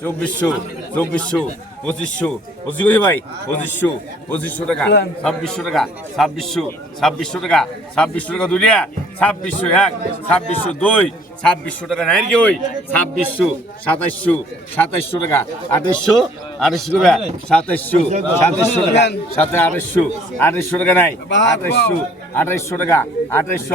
চব্বিশশো চব্বিশশো, পঁচিশশো পঁচিশ করি ভাই, পঁচিশশো পঁচিশশো টাকা, ছাব্বিশশো টাকা, ছাব্বিশশো ছাব্বিশশো টাকা ছাব্বিশশো টাকা দুলিয়া ছাব্বিশশো এক, ছাব্বিশশো দুই, ছাব্বিশশো টাকা নাই কি ওই? ছাব্বিশশো, সাতাইশশো সাতাইশশো টাকা, আঠাইশশো আঠাইশশো টাকা, সাতাইশশো সাতাইশশো টাকা, সাথে আঠাইশশো আঠাইশশো টাকা নাই, আঠাইশশো আঠাইশশো টাকা, আঠাইশশো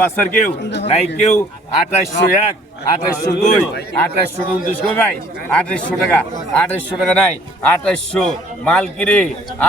আসার কেউ? নাই কেউ? আঠাইশশো এক আঠাইশশো দুই আঠাইশশো উনত্রিশ কই ভাই আঠাইশশো টাকা আঠাইশশো টাকা নাই আঠাইশশো মাল কিরে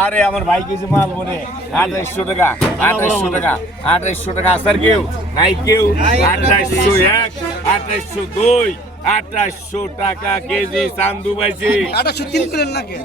আরে আমার ভাই কিছু মাল মনে আঠাইশশো টাকা আঠাইশশো টাকা আঠাইশশো টাকা আসার কেউ? নাই কেউ? আঠাইশশো এক আঠাইশশো দুই আঠাইশশো টাকা কেজি চান্দু পাইছি। আঠাশশো তিন কিলেন নাকি?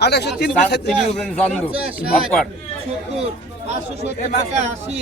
আঠাশশো তিন চান্দু। পাঁচশো আশি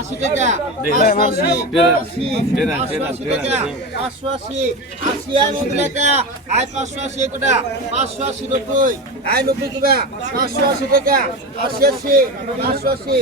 আশি টাকা দেড়, পাঁচশো আশি দেড়, আশি দেড়, পাঁচশো দেড়, আশি দেড়, টাকা দেড়। পাঁচশো আশি আশি আয় নব্বই টাকা আয় পাঁচশো আশি একটা পাঁচশো আশি নব্বই টাকা পাঁচশো আশি টাকা আশি আশি পাঁচশো আশি।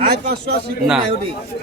আয় পাঁচশো আশি।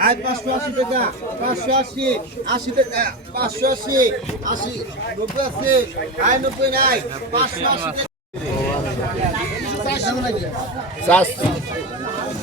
আয় পাঁচশো আশি টাকা পাঁচশো আশি আশি টাকা পাঁচশো আশি আশি নব্বই আছে আয় নব্বই নাই পাঁচশো আশি টাকা। চাষ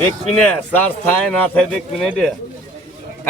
দেখবি না চাষ থায় না থায় দেখবি না এটা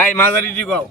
এই দি গাও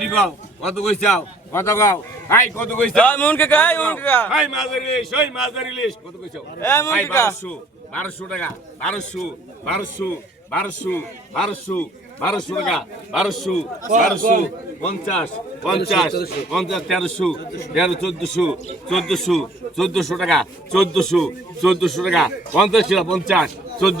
গাও কত কইছাও কত গাও এই কত কইছাও এই মন কে কাই মন কে। এই মাঝারি লিস ওই মাঝারি লিস। কত কইছাও এই মন কে। 1200 1200 টাকা। 1200 1200 1200 1200 টাকা, বারোশো বারোশো, পঞ্চাশ পঞ্চাশ পঞ্চাশ, তেরোশো, তেরো, চোদ্দশো চোদ্দশো চোদ্দশো টাকা, চোদ্দশো চোদ্দশো টাকা, পঞ্চাশ ছিল পঞ্চাশ, চোদ্দ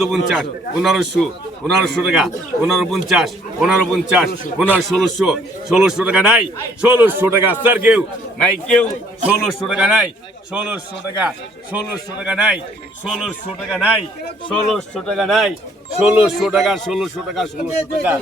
পঞ্চাশ, পনেরোশো পনেরোশো টাকা, পনেরো পঞ্চাশ পনেরো পঞ্চাশ, পনেরো ষোলোশো ষোলোশো টাকা নাই, ষোলোশো টাকা, স্যার কেউ, নাই কেউ, ষোলোশো টাকা নাই, ষোলোশো টাকা ষোলোশো টাকা নাই, ষোলোশো টাকা নাই, ষোলোশো টাকা নাই ষোলোশো টাকা ষোলোশো টাকা ষোলোশো টাকা।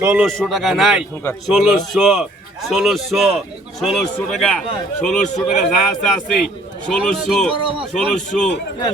ষোলোশো টাকা নাই ষোলোশো ষোলোশো ষোলোশো টাকা ষোলোশো টাকা যা আছে আছে। ষোলোশো ষোলোশো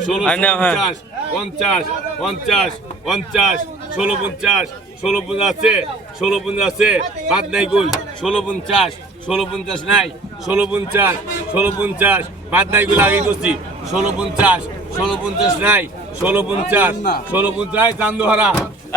ষোলোশো পঞ্চাশ পঞ্চাশ পঞ্চাশ পঞ্চাশ ষোলো পঞ্চাশ ষোলো পঞ্চাশ আছে ষোলো পঞ্চাশ আছে বাদ নাই গুল ষোলো পঞ্চাশ ষোলো পঞ্চাশ নাই ষোলো পঞ্চাশ ষোলো পঞ্চাশ বাদ নাই গুল আগে করছি। ষোলো পঞ্চাশ ষোলো পঞ্চাশ নাই ষোলো পঞ্চাশ ষোলো পঞ্চাশ চান্দোহারা।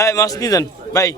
এই মাছ দেন? ভাই।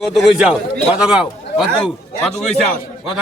কত কই যাও কত গাও কত কত কই যাও কত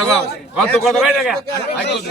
কত কত কই টাকা? আই কত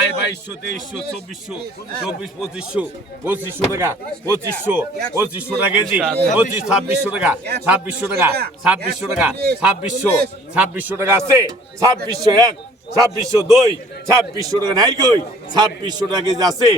আই বাইশশো, তেইশশো, চব্বিশশো, চব্বিশ, পঁচিশশো পঁচিশশো টাকা, পঁচিশশো পঁচিশশো টাকা কেজি, পঁচিশ, ছাব্বিশশো টাকা ছাব্বিশশো টাকা ছাব্বিশশো টাকা, ছাব্বিশশো ছাব্বিশশো টাকা আছে, ছাব্বিশশো এক, ছাব্বিশশো দুই, ছাব্বিশশো টাকা নাই কই, ছাব্বিশশো টাকা কেজি আছে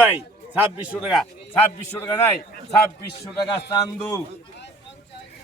ভাই, ছাব্বিশশো টাকা ছাব্বিশশো টাকা নাই, ছাব্বিশশো টাকা চান্দু ভাই ওইটা এটা দিয়েছ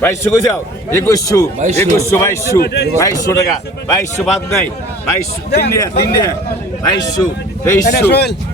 বাইশশো কই যাও একুশশো একুশশো বাইশশো বাইশশো টাকা বাইশশো বাদ নাই বাইশশো তিন টাকা তিন টাকা বাইশশো তেইশশো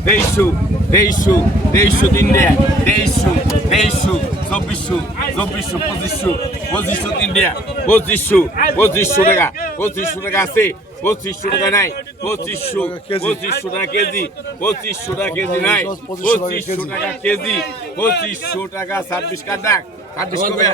তেইশশো তেইশশো তেইশশো তিন টাকা তেইশশো তেইশশো চব্বিশশো চব্বিশশো পঁচিশশো পঁচিশশো তিন টাকা পঁচিশশো পঁচিশশো টাকা পঁচিশশো টাকা আছে পঁচিশশো টাকা নাই পঁচিশশো পঁচিশশো টাকা কেজি পঁচিশশো টাকা কেজি নাই পঁচিশশো টাকা কেজি পঁচিশশো টাকা ছাব্বিশ কাটা ছাব্বিশ কবে?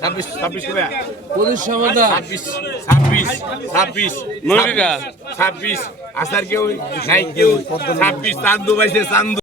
ছাব্বিশ ছাব্বিশ কবে? ছাব্বিশ ছাব্বিশ ছাব্বিশ ছাব্বিশ আসার কেউ নাই কেউ। ছাব্বিশ চান্দু পাইছে চান্দু।